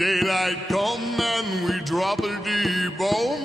Daylight come and we drop a D-bomb.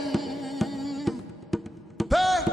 Pay,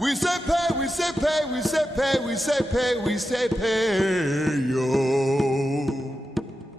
we say pay, we say pay, we say pay, we say pay, we say pay, yo.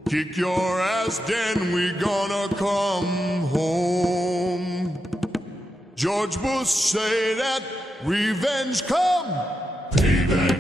Kick your ass, then we gonna come home. George Bush say that revenge come. Payback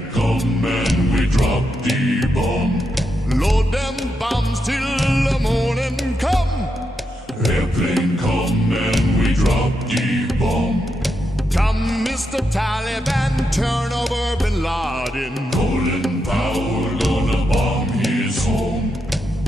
Mr. Taliban, turn over Bin Laden. Colin Powell gonna bomb his home.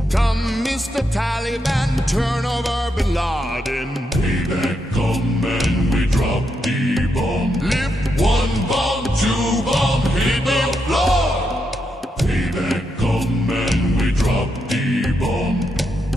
Come, Mr. Taliban, turn over Bin Laden. Payback come and we drop the bomb. Lift One bomb, two bomb, hit the floor. Payback come and we drop the bomb.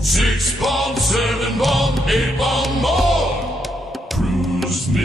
Six bomb,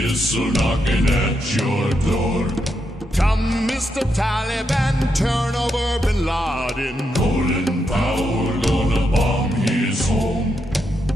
Missile knocking at your door. Come, Mr. Taliban, turn over Bin Laden. Colin Powell gonna bomb his home.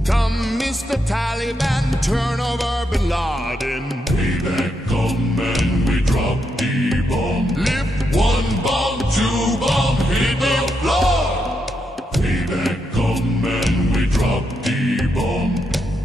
Come, Mr. Taliban, turn over Bin Laden. Payback come and we drop the bomb. Lift One bomb, two bomb, hit the floor. Payback come and we drop the bomb.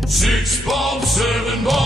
Six bomb, seven bomb,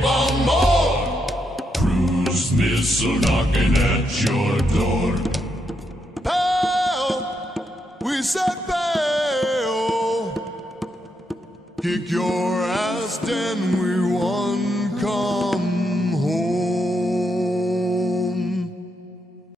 bomb more. Cruise missile knocking at your door. Pay, we said pay, Kick your ass, then we won.